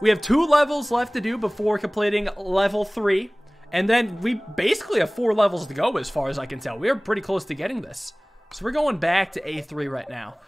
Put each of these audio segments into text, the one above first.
We have two levels left to do before completing level three. And then we basically have four levels to go as far as I can tell. We're pretty close to getting this. So we're going back to A3 right now.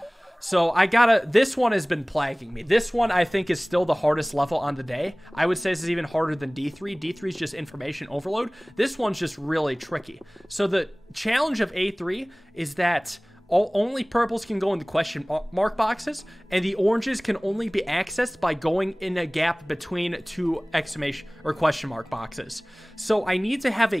So I gotta, this one has been plaguing me. This one I think is still the hardest level on the day. I would say this is even harder than D3. D3 is just information overload. This one's just really tricky. So the challenge of A3 is that all, only purples can go in the question mark boxes, and the oranges can only be accessed by going in a gap between two exclamation or question mark boxes. So I need to have a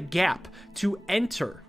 gap to enter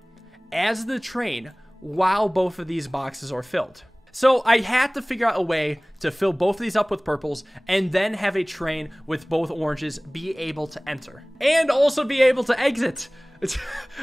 as the train while both of these boxes are filled. So I had to figure out a way to fill both of these up with purples and then have a train with both oranges be able to enter and also be able to exit. it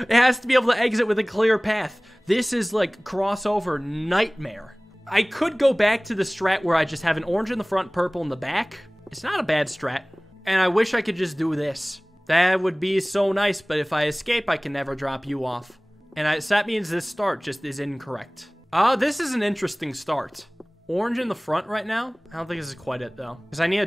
has to be able to exit with a clear path. This is like crossover nightmare. I could go back to the strat where I just have an orange in the front, purple in the back. It's not a bad strat. And I wish I could just do this. That would be so nice, but if I escape, I can never drop you off. And I, so that means this start just is incorrect. Uh, this is an interesting start. Orange in the front right now. I don't think this is quite it though. Because I need to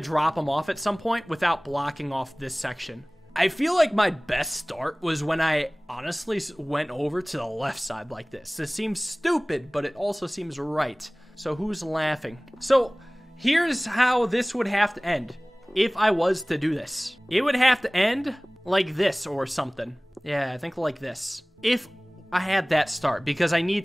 drop them off at some point without blocking off this section. I feel like my best start was when I honestly went over to the left side like this. This seems stupid, but it also seems right. So who's laughing? So here's how this would have to end if I was to do this. It would have to end like this or something. Yeah, I think like this. If I had that start because I need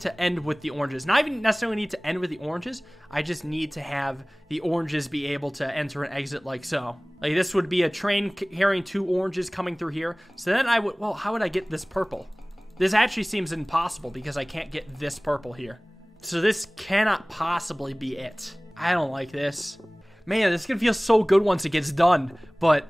to end with the oranges. Not even necessarily need to end with the oranges. I just need to have the oranges be able to enter and exit like so. Like this would be a train carrying two oranges coming through here. So then I would, well, how would I get this purple? This actually seems impossible because I can't get this purple here. So this cannot possibly be it. I don't like this. Man, this is gonna feel so good once it gets done, but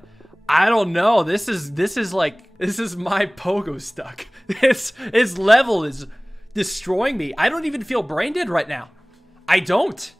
I don't know. This is this is like this is my Pogostuck. This his level is destroying me. I don't even feel brain dead right now. I don't.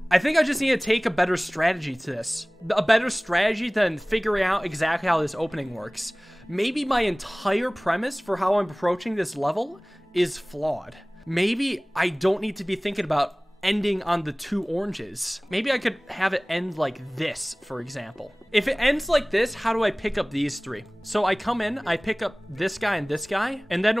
I think I just need to take a better strategy to this. A better strategy than figuring out exactly how this opening works. Maybe my entire premise for how I'm approaching this level is flawed. Maybe I don't need to be thinking about ending on the two oranges. Maybe I could have it end like this, for example. If it ends like this, how do I pick up these three? So I come in, I pick up this guy and this guy, and then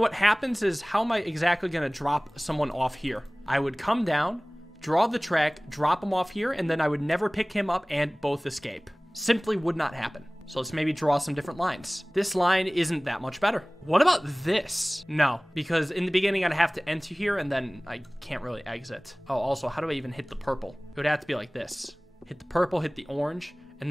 what happens is, how am I exactly gonna drop someone off here? I would come down, draw the track, drop him off here, and then I would never pick him up and both escape. Simply would not happen. So let's maybe draw some different lines. This line isn't that much better. What about this? No, because in the beginning I'd have to enter here and then I can't really exit. Oh, also, how do I even hit the purple? It would have to be like this. Hit the purple, hit the orange, and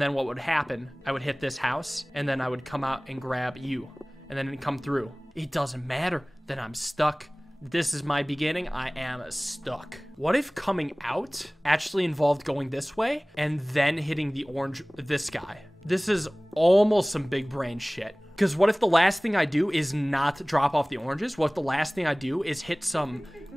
then what would happen, I would hit this house, and then I would come out and grab you, and then come through. It doesn't matter, then I'm stuck. This is my beginning, I am stuck. What if coming out actually involved going this way, and then hitting the orange, this guy? This is almost some big brain shit. Because what if the last thing I do is not drop off the oranges? What if the last thing I do is hit some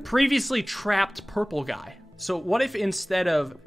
previously trapped purple guy? So what if instead of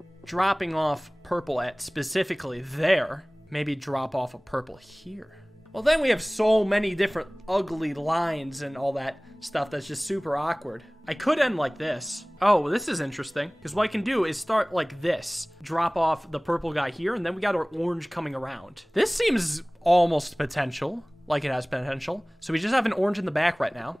dropping off purple at specifically there, maybe drop off a purple here? Well, then we have so many different ugly lines and all that stuff that's just super awkward. I could end like this. Oh, this is interesting. Because what I can do is start like this. Drop off the purple guy here, and then we got our orange coming around. This seems almost potential. Like it has potential. So we just have an orange in the back right now.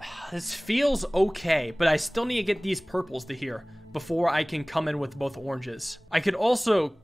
This feels okay, but I still need to get these purples to here before I can come in with both oranges. I could also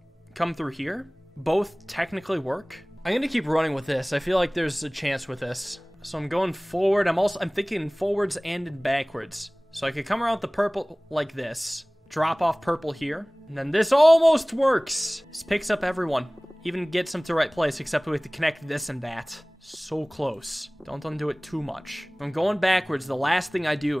come through here. Both technically work. I'm to keep running with this. I feel like there's a chance with this. So I'm going forward. I'm also, I'm thinking forwards and backwards. So I could come around the purple like this. Drop off purple here. And then this almost works. This picks up everyone. Even gets them to the right place, except we have to connect this and that. So close. Don't undo it too much. I'm going backwards. The last thing I do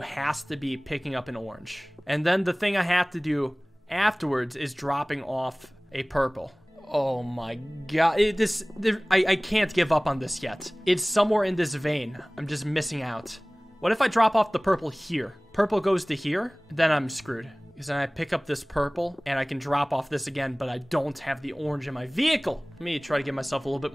has to be picking up an orange. And then the thing I have to do afterwards is dropping off a purple. Oh my god. It, this, I, I can't give up on this yet. It's somewhere in this vein. I'm just missing out. What if I drop off the purple here? Purple goes to here, then I'm screwed. Because then I pick up this purple, and I can drop off this again, but I don't have the orange in my vehicle. Let me try to give myself a little bit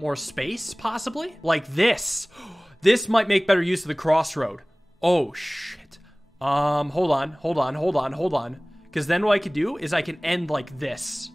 more space, possibly. Like this. This might make better use of the crossroad. Oh, shit. Um, hold on, hold on, hold on, hold on. Because then what I could do is I can end like this.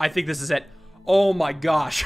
I think this is it. Oh my gosh.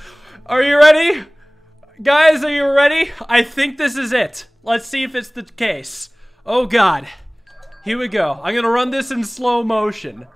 are you ready? Guys, are you ready? I think this is it. Let's see if it's the case. Oh god. Here we go. I'm gonna run this in slow motion.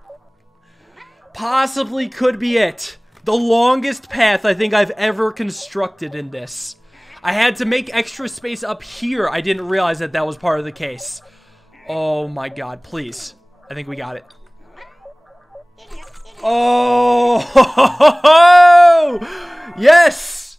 Possibly could be it. The longest path I think I've ever constructed in this. I had to make extra space up here. I didn't realize that that was part of the case. Oh my god, please. I think we got it. Oh! Yes!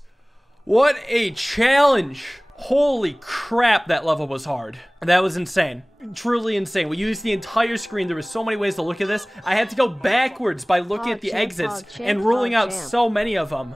What a challenge. Holy crap, that level was hard. That was insane. Truly insane. We used the entire screen. There were so many ways to look at this. I had to go backwards by looking at the exits and ruling out so many of them.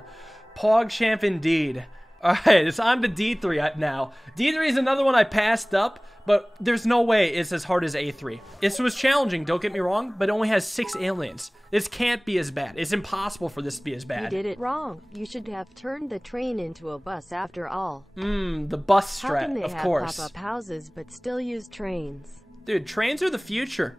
PogChamp indeed. Alright, it's on to D3 uh, now. D3 is another one I passed up, but there's no way it's as hard as A3. This was challenging, don't get me wrong, but it only has six aliens. This can't be as bad. It's impossible for this to be as bad. You did it wrong. You should have turned the train into a bus after all. Mmm, the bus strat, How can they of have course. pop-up houses but still use trains? Dude, trains are the future.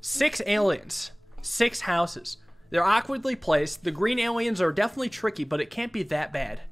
Six aliens. Six houses. They're awkwardly placed. The green aliens are definitely tricky, but it can't be that bad.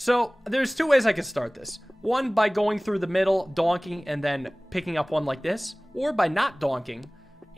So, there's two ways I can start this. One, by going through the middle, donking, and then picking up one like this. Or by not donking,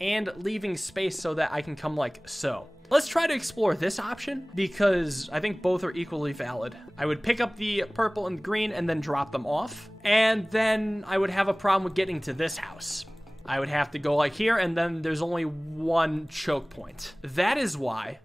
and leaving space so that I can come like so. Let's try to explore this option, because I think both are equally valid. I would pick up the purple and green and then drop them off. And then I would have a problem with getting to this house. I would have to go like here, and then there's only one choke point. That is why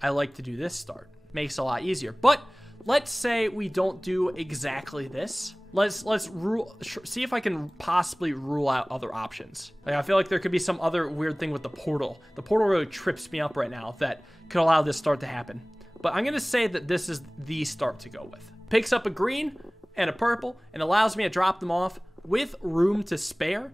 I like to do this start. Makes a lot easier. But let's say we don't do exactly this. Let's let's rule see if I can possibly rule out other options. Like I feel like there could be some other weird thing with the portal. The portal really trips me up right now that could allow this start to happen. But I'm gonna say that this is the start to go with. Picks up a green and a purple and allows me to drop them off with room to spare.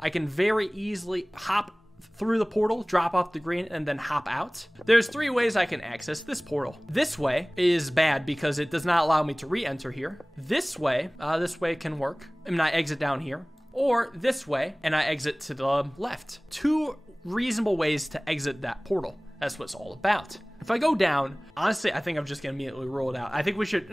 I can very easily hop through the portal, drop off the green, and then hop out. There's three ways I can access this portal. This way is bad because it does not allow me to re-enter here. This way, uh, this way can work. I mean, I exit down here. Or this way, and I exit to the left. Two reasonable ways to exit that portal. That's what it's all about. If I go down, honestly, I think I'm just gonna immediately roll it out. I think we should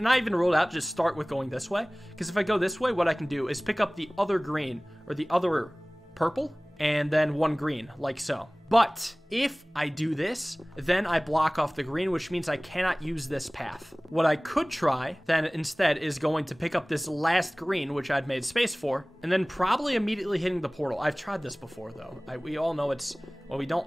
not even roll it out, just start with going this way. Because if I go this way, what I can do is pick up the other green or the other purple and then one green, like so. But if I do this, then I block off the green, which means I cannot use this path. What I could try then instead is going to pick up this last green, which I'd made space for, and then probably immediately hitting the portal. I've tried this before though. I, we all know it's, well, we don't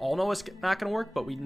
all know it's not gonna work, but we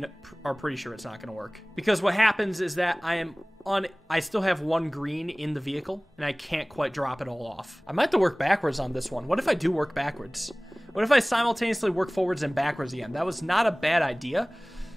are pretty sure it's not gonna work. Because what happens is that I am on, I still have one green in the vehicle, and I can't quite drop it all off. I might have to work backwards on this one. What if I do work backwards? What if I simultaneously work forwards and backwards again? That was not a bad idea.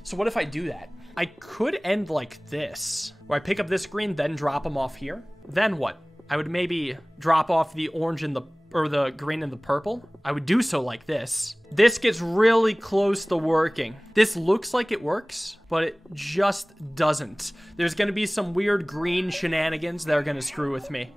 So what if I do that? I could end like this, where I pick up this green, then drop them off here. Then what? I would maybe drop off the orange and the or the green and the purple. I would do so like this. This gets really close to working. This looks like it works, but it just doesn't. There's gonna be some weird green shenanigans that are gonna screw with me.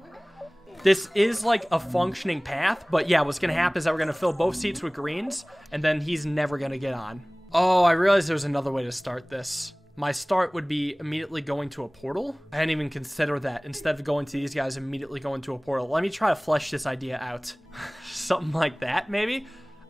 This is like a functioning path, but yeah, what's gonna happen is that we're gonna fill both seats with greens, and then he's never gonna get on. Oh, I realized there's another way to start this. My start would be immediately going to a portal. I hadn't even considered that. Instead of going to these guys, immediately going to a portal. Let me try to flesh this idea out. Something like that, maybe?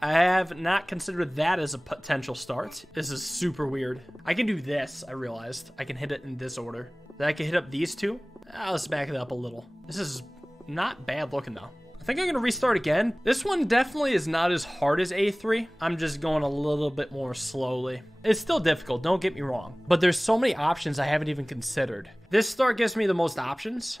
I have not considered that as a potential start. This is super weird. I can do this, I realized. I can hit it in this order. Then I can hit up these two. Ah, let's back it up a little. This is not bad looking though. I think I'm gonna restart again. This one definitely is not as hard as A3. I'm just going a little bit more slowly. It's still difficult, don't get me wrong. But there's so many options I haven't even considered. This start gives me the most options.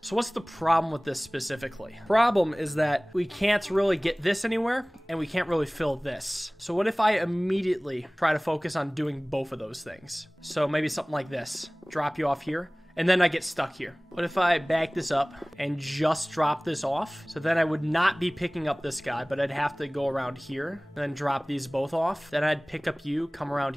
So what's the problem with this specifically? Problem is that we can't really get this anywhere and we can't really fill this. So what if I immediately try to focus on doing both of those things? So maybe something like this. Drop you off here and then I get stuck here. What if I back this up and just drop this off? So then I would not be picking up this guy, but I'd have to go around here and then drop these both off. Then I'd pick up you, come around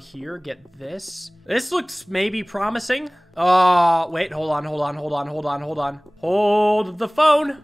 here, get this. This looks maybe promising. Oh, wait, hold on, hold on, hold on, hold on, hold on. Hold the phone.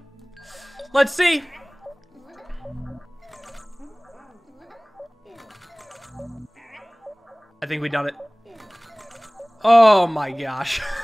Let's see. I think we done it. Oh my gosh.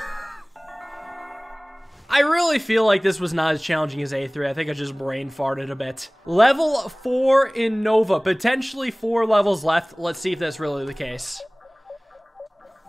I really feel like this was not as challenging as A3. I think I just brain farted a bit. Level 4 in Nova. Potentially 4 levels left. Let's see if that's really the case.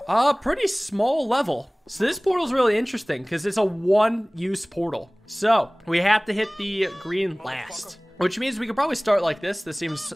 Uh, pretty small level. So this portal is really interesting because it's a one-use portal. So we have to hit the green last, which means we could probably start like this. This seems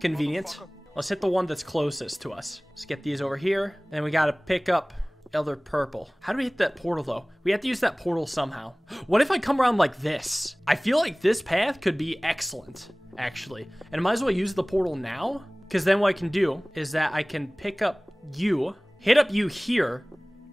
convenient. Let's hit the one that's closest to us. Let's get these over here. And we got to pick up other purple. How do we hit that portal though? We have to use that portal somehow. What if I come around like this? I feel like this path could be excellent, actually. And I might as well use the portal now. Because then what I can do is that I can pick up you, hit up you here,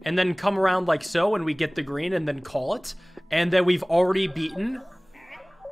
and then come around like so, and we get the green, and then call it. And then we've already beaten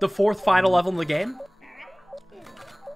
the fourth final level in the game.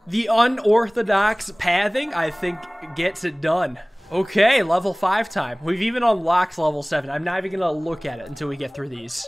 The unorthodox pathing, I think, gets it done. Okay, level 5 time. We've even unlocked level 7. I'm not even going to look at it until we get through these.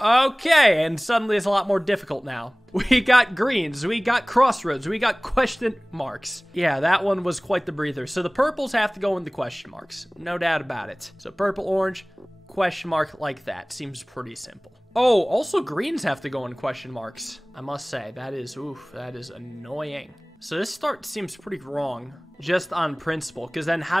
Okay, and suddenly it's a lot more difficult now. We got greens, we got crossroads, we got question marks. Yeah, that one was quite the breather. So the purples have to go in the question marks. No doubt about it. So purple, orange, question mark like that. Seems pretty simple. Oh, also greens have to go in question marks. I must say, that is, oof, that is annoying. So this start seems pretty wrong, just on principle, because then how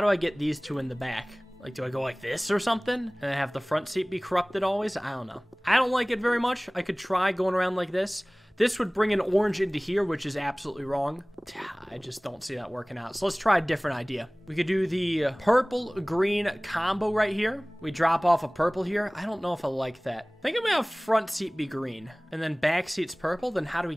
do I get these two in the back? Like, do I go like this or something? And have the front seat be corrupted always? I don't know. I don't like it very much. I could try going around like this. This would bring an orange into here, which is absolutely wrong. I just don't see that working out. So let's try a different idea. We could do the purple-green combo right here. We drop off a purple here. I don't know if I like that. I think I'm gonna have front seat be green and then back seat's purple. Then how do we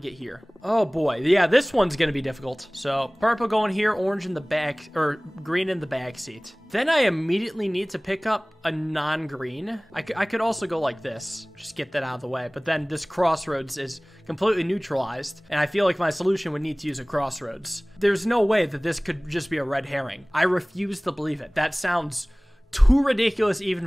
get here? Oh boy. Yeah, this one's gonna be difficult. So purple going here, orange in the back, or green in the back seat. Then I immediately need to pick up a non-green. I, I could also go like this. Just get that out of the way. But then this crossroads is completely neutralized. And I feel like my solution would need to use a crossroads. There's no way that this could just be a red herring. I refuse to believe it. That sounds too ridiculous even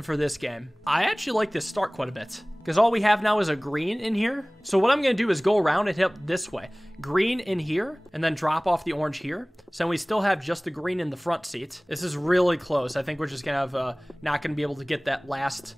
for this game. I actually like this start quite a bit because all we have now is a green in here. So what I'm going to do is go around and hit this way. Green in here and then drop off the orange here. So we still have just the green in the front seat. This is really close. I think we're just going to have uh, not going to be able to get that last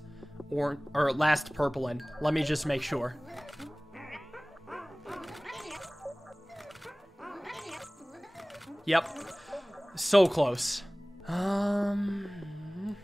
or, or last purple in. Let me just make sure. Yep. So close. Um,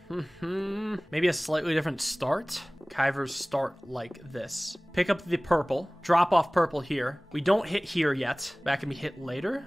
Mm-hmm. maybe a slightly different start. Kivers start like this. Pick up the purple. Drop off purple here. We don't hit here yet. That can be hit later.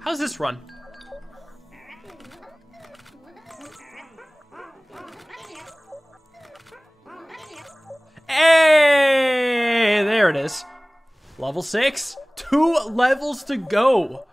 How's this run? Hey! There it is. Level 6. Two levels to go.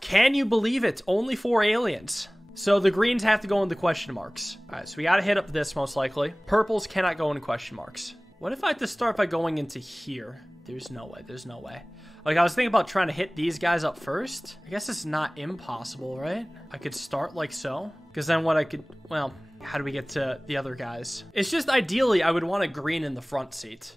Can you believe it? Only four aliens. So the greens have to go into question marks. All right, so we got to hit up this most likely. Purples cannot go into question marks. What if I have to start by going into here? There's no way. There's no way. Like, I was thinking about trying to hit these guys up first. I guess it's not impossible, right? I could start like so. Because then what I could... Well, how do we get to the other guys? It's just ideally, I would want a green in the front seat.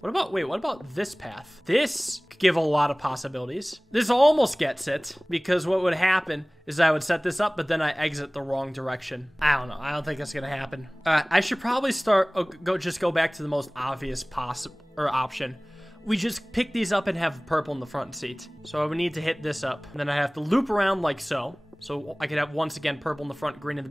What about... Wait, what about this path? This could give a lot of possibilities. This almost gets it. Because what would happen is I would set this up, but then I exit the wrong direction. I don't know. I don't think that's going to happen. I should probably start... Oh, go Just go back to the most obvious possible... Or option we just pick these up and have purple in the front seat. So I would need to hit this up. And then I have to loop around like so. So I could have, once again, purple in the front, green in the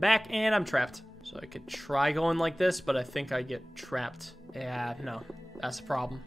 back, and I'm trapped. So I could try going like this, but I think I get trapped. Yeah, no, that's a problem.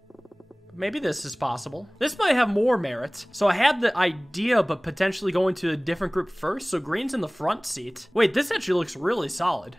Maybe this is possible. This might have more merit. So I had the idea, but potentially going to a different group first. So green's in the front seat. Wait, this actually looks really solid.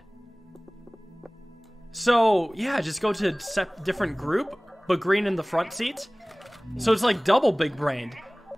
So yeah, just go to a different group but green in the front seat. So it's like double big brained.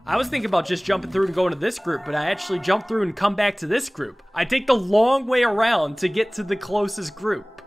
I was thinking about just jumping through and going to this group, but I actually jump through and come back to this group. I take the long way around to get to the closest group.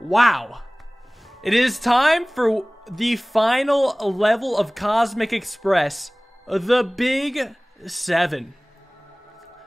Wow. It is time for the final level of Cosmic Express, the Big 7.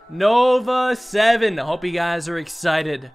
Nova 7. I hope you guys are excited.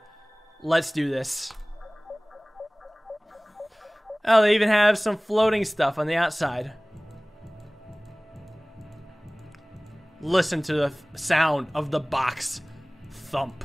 Let's do this. Oh, they even have some floating stuff on the outside. Listen to the sound of the box thump.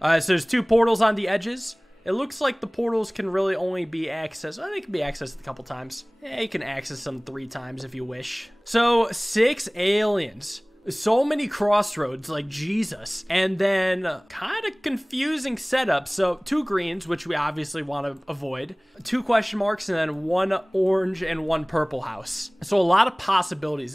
Uh, so there's two portals on the edges. It looks like the portals can really only be accessed. Well, they can be accessed a couple times. Yeah, you can access them three times if you wish. So, six aliens. So many crossroads, like Jesus. And then kind of confusing setup. So, two greens, which we obviously want to avoid. Two question marks, and then one orange and one purple house. So, a lot of possibilities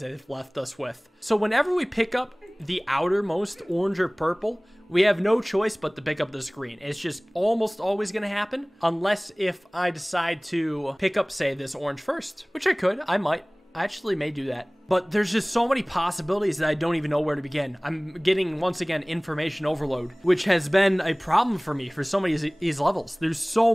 they've left us with. So, whenever we pick up the outermost orange or purple, we have no choice but to pick up this green. It's just almost always going to happen unless if I decide to pick up, say, this orange first, which I could. I might. I actually may do that. But there's just so many possibilities that I don't even know where to begin. I'm getting, once again, information overload, which has been a problem for me for so many of these levels. There's so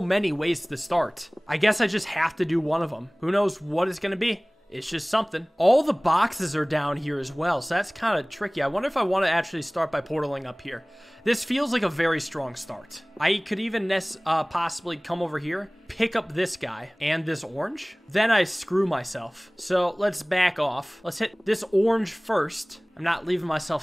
many ways to start. I guess I just have to do one of them. Who knows what it's going to be? It's just something. All the boxes are down here as well, so that's kind of tricky. I wonder if I want to actually start by portaling up here. This feels like a very strong start. I could even uh, possibly come over here, pick up this guy and this orange. Then I screw myself. So let's back off. Let's hit this orange first. I'm not leaving myself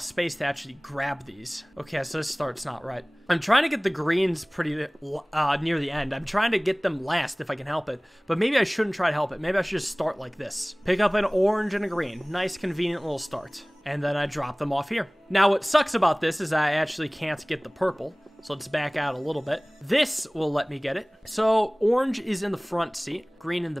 space to actually grab these. Okay, so this start's not right. I'm trying to get the greens pretty uh, near the end. I'm trying to get them last if I can help it. But maybe I shouldn't try to help it. Maybe I should just start like this. Pick up an orange and a green. Nice, convenient little start. And then I drop them off here. Now, what sucks about this is I actually can't get the purple. So let's back out a little bit. This will let me get it. So orange is in the front seat, green in the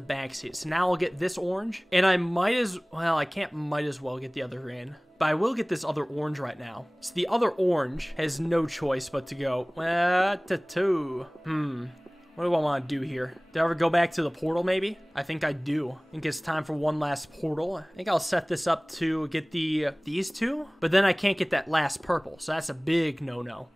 back seat. So now I'll get this orange. And I might as, well, I can't might as well get the other green. But I will get this other orange right now. So the other orange has no choice but to go, uh, to two. Hmm. What do I want to do here? Do I ever go back to the portal, maybe? I think I do. I think it's time for one last portal. I think I'll set this up to get the these two, but then I can't get that last purple, so that's a big no-no.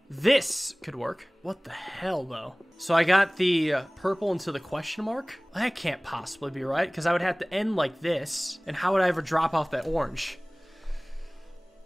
This could work. What the hell, though? So I got the uh, purple into the question mark? That can't possibly be right, because I would have to end like this, and how would I ever drop off that orange?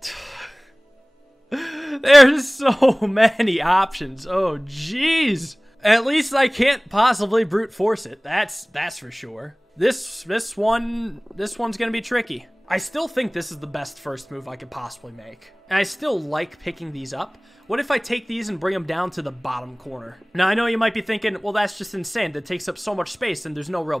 There's so many options. Oh, jeez. At least I can't possibly brute force it. That's that's for sure. This this one this one's gonna be tricky. I still think this is the best first move I could possibly make. And I still like picking these up. What if I take these and bring them down to the bottom corner? Now, I know you might be thinking, well, that's just insane. That takes up so much space and there's no real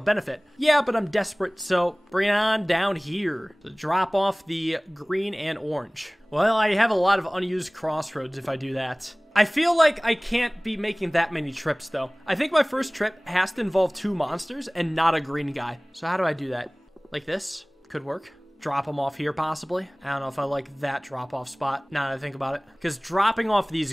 benefit. Yeah, but I'm desperate, so bring it on down here to drop off the green and orange. Well, I have a lot of unused crossroads if I do that. I feel like I can't be making that many trips, though. I think my first trip has to involve two monsters and not a green guy. So how do I do that? Like this? Could work drop them off here possibly. I don't know if I like that drop off spot now that I think about it. Because dropping off these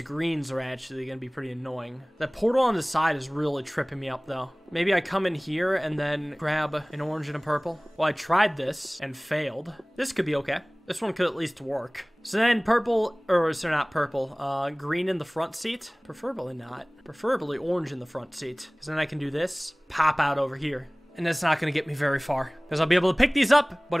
greens are actually going to be pretty annoying. That portal on the side is really tripping me up though. Maybe I come in here and then grab an orange and a purple. Well, I tried this and failed. This could be okay. This one could at least work. So then purple, or so not purple, uh, green in the front seat. Preferably not. Preferably orange in the front seat. Because then I can do this, pop out over here and that's not going to get me very far. Because I'll be able to pick these up, but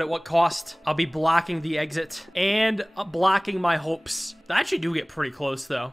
at what cost? I'll be blocking the exit and uh, blocking my hopes. I actually do get pretty close, though.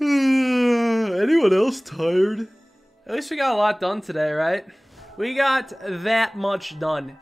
Anyone else tired? At least we got a lot done today, right? We got that much done.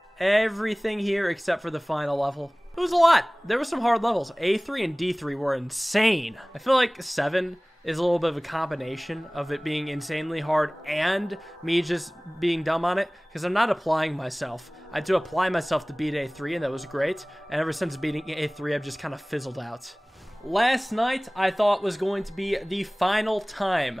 Everything here except for the final level. It was a lot. There were some hard levels. A3 and D3 were insane. I feel like 7 is a little bit of a combination of it being insanely hard and me just being dumb on it because I'm not applying myself. I had to apply myself to beat A3 and that was great. And ever since beating A3, I've just kind of fizzled out. Last night, I thought was going to be the final time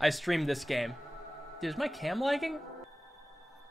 I streamed this game. Dude, is my cam lagging?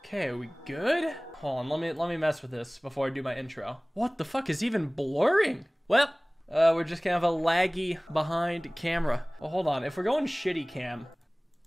Okay, are we good? Hold on, let me let me mess with this before I do my intro. What the fuck is even blurring? Well, uh, we're just kind of a laggy behind camera. Well, hold on. If we're going shitty cam,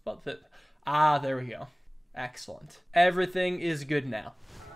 what the? Ah, there we go. Excellent. Everything is good now.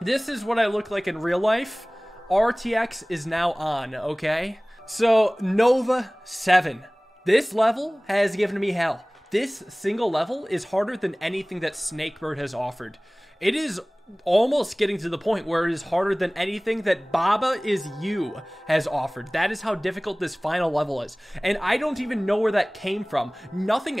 This is what I look like in real life. RTX is now on, okay? So, Nova 7. This level has given me hell. This single level is harder than anything that Snakebird has offered. It is almost getting to the point where it is harder than anything that Baba is You has offered. That is how difficult this final level is. And I don't even know where that came from. Nothing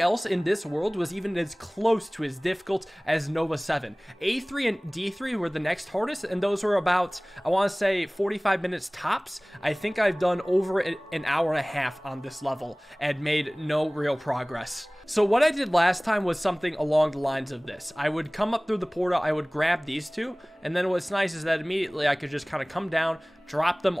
else in this world was even as close to as difficult as Nova 7. A3 and D3 were the next hardest, and those were about, I want to say, 45 minutes tops. I think I've done over an hour and a half on this level and made no real progress. So what I did last time was something along the lines of this. I would come up through the portal, I would grab these two, and then what's nice is that immediately I could just kind of come down, drop them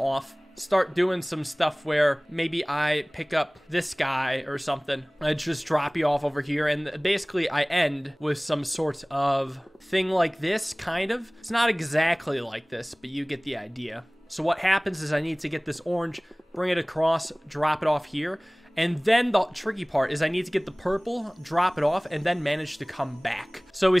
off, start doing some stuff where maybe I pick up this guy or something. I just drop you off over here and basically I end with some sort of thing like this, kind of. It's not exactly like this, but you get the idea. So what happens is I need to get this orange, bring it across, drop it off here, and then the tricky part is I need to get the purple, drop it off, and then manage to come back. So we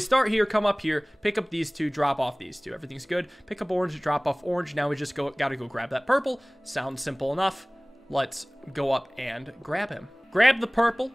start here, come up here, pick up these two, drop off these two. Everything's good. Pick up orange, drop off orange. Now we just go gotta go grab that purple. Sounds simple enough. Let's go up and grab him. Grab the purple,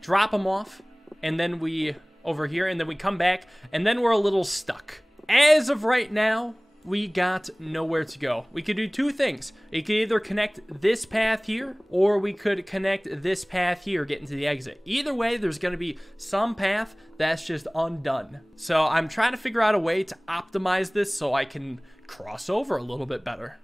drop him off, and then we over here, and then we come back, and then we're a little stuck. As of right now, we got nowhere to go. We could do two things. We could either connect this path here, or we could connect this path here, get into the exit. Either way, there's going to be some path that's just undone. So I'm trying to figure out a way to optimize this so I can cross over a little bit better.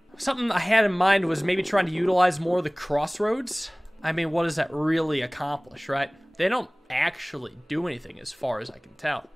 Something I had in mind was maybe trying to utilize more of the crossroads. I mean, what does that really accomplish, right? They don't actually do anything as far as I can tell.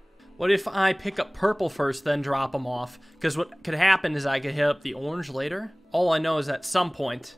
What if I pick up purple first, then drop them off? Because what could happen is I could hit up the orange later. All I know is at some point,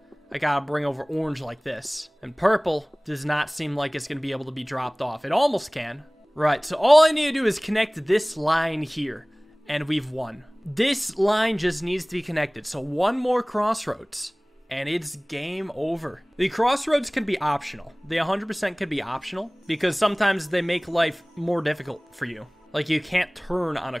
I gotta bring over orange like this. And purple does not seem like it's gonna be able to be dropped off. It almost can. Right, so all I need to do is connect this line here, and we've won. This line just needs to be connected. So one more crossroads, and it's game over. The crossroads can be optional. They 100% can be optional, because sometimes they make life more difficult for you. Like you can't turn on a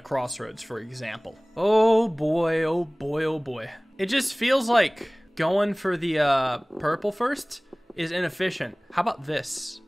crossroads, for example. Oh boy, oh boy, oh boy. It just feels like going for the uh, purple first is inefficient. How about this?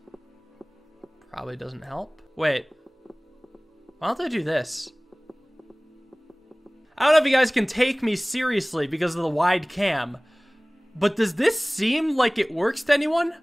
Probably doesn't help. Wait. Why don't I do this? I don't know if you guys can take me seriously because of the wide cam, but does this seem like it works to anyone?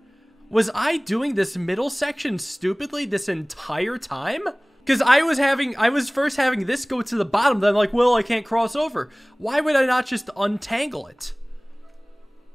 Was I doing this middle section stupidly this entire time? Because I was having, I was first having this go to the bottom, then I'm like, well, I can't cross over. Why would I not just untangle it?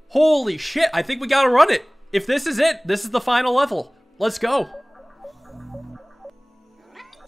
Holy shit, I think we gotta run it. If this is it, this is the final level. Let's go.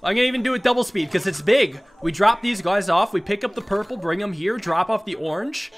I'm gonna even do it double speed because it's big. We drop these guys off, we pick up the purple, bring them here, drop off the orange.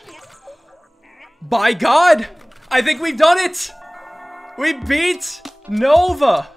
By God, I think we've done it. We beat Nova.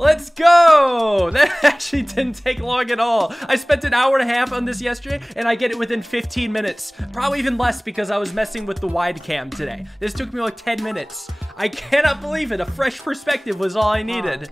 Let's go! That actually didn't take long at all. I spent an hour and a half on this yesterday, and I get it within 15 minutes. Probably even less because I was messing with the wide cam today. This took me like 10 minutes. I cannot believe it. A fresh perspective was all I needed.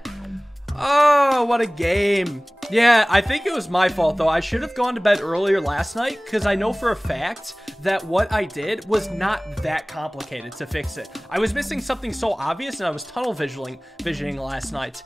Oh, what a game. Yeah, I think it was my fault, though. I should have gone to bed earlier last night, because I know for a fact that what I did was not that complicated to fix it. I was missing something so obvious, and I was tunnel visioning, visioning last night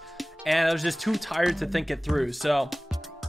and I was just too tired to think it through. So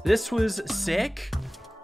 this was sick.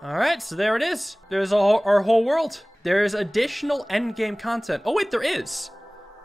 All right, so there it is. There's whole, our whole world. There's additional endgame content. Oh, wait, there is.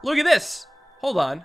Look at this. Hold on.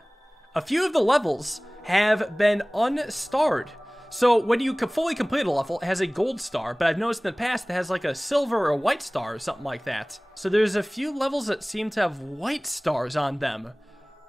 A few of the levels have been unstarred. So when you fully complete a level, it has a gold star, but I've noticed in the past it has like a silver or a white star or something like that. So there's a few levels that seem to have white stars on them.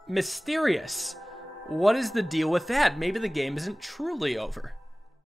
Mysterious. What is the deal with that? Maybe the game isn't truly over.